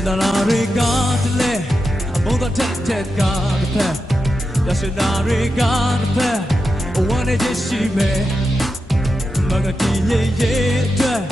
ကျင်နာတွေကတလဲအမုန်းတော့ထက်ထက်ကတစ်ဖက်ရရှိနာတွေကတစ်ဖက်ဝမ်းနေချင်ရှိမယ်မကတိရဲ့ရဲ့အတွက်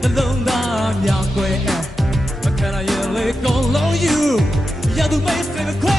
နှလုံးသားများကွယ်မခံရရဲ့လေကုန်လုံးယူရသူမိတ်ဆွေမခွဲ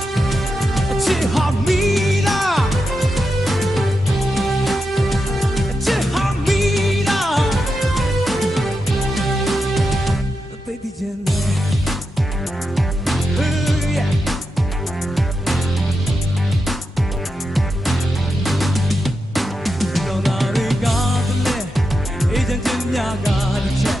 မြကတစ်ချက်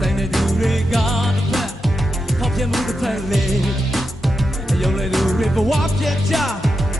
တိုင်းတဲ့သူတွေကတစ်ဖက်ဖောက်ပြမှုတစ်ဖက်လေရုံလေသူတွေဘဝပြက်ကြ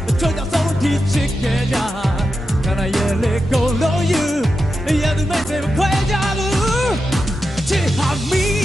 အထွတ်ကြဆုံးဒီချစ်ခဲ့ကြခန္ဓာရဲ့လေကိုလို့ you ရတဲ့မဲ့ပဲခွဲကြဘူးချစ်ဟာမီ